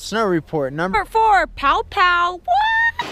Snow report number Number four, pow pow. What?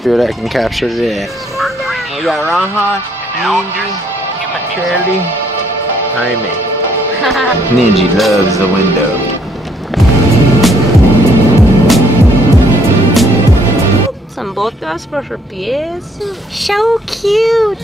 See what I can capture today. Oh, we got Ranha, Ninja, Charlie, Jaime. Ninja loves the window. Some botas for her pies. So cute.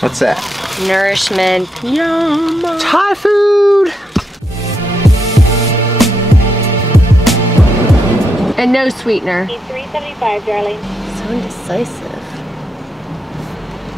What's that? Nourishment. Yum. Thai food. And no sweetener. He's 375, darling. So indecisive.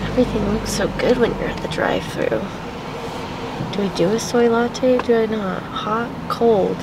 Everything looks so good when you're at the drive-through. Do I do a soy latte? Do I not? Hot, cold,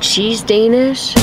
cheese Danish.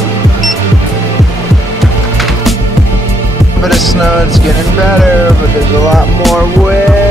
But it's snow, it's getting better, but there's a lot more way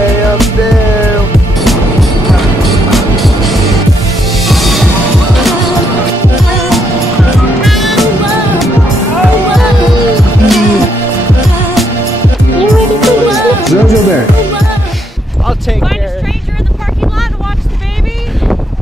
take Find care. a stranger in the parking lot and watch the baby.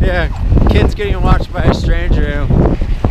Yeah, kids getting watched by a stranger.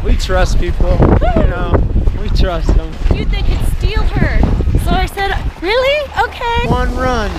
We trust people, you know. We trust them. Dude, they could steal her. So I said, really? Okay. One run.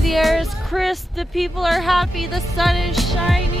The air is crisp. The people are happy. The sun is shining.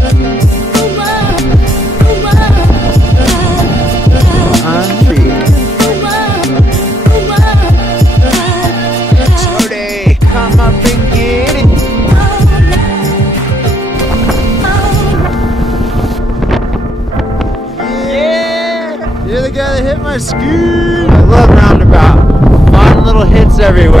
Guy that hit my ski. I love roundabout. Fun little hits everywhere.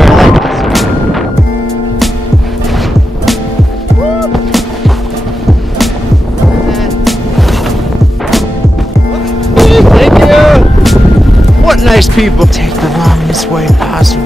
Like Thank you. What nice people. Take the longest way possible.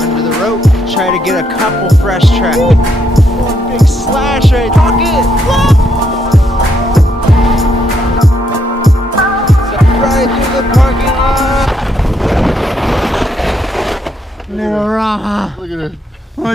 Under the rope. Try to get a couple fresh tracks. One big slash right. Tuck it.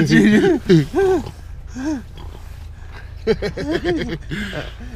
What'd you do?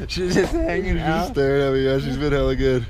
She's just hanging She's out. staring at me. Yeah, she's been hella good.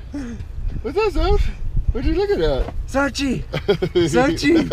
What's that, Soph? What you looking at? Sochi! Sochi!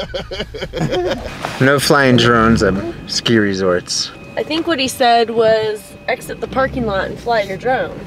no flying drones at ski resorts. I think what he said was exit the parking lot and fly your drone.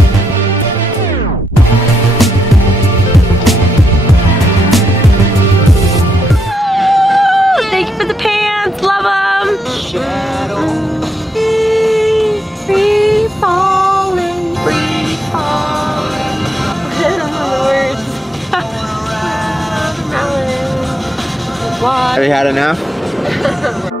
Have you had enough?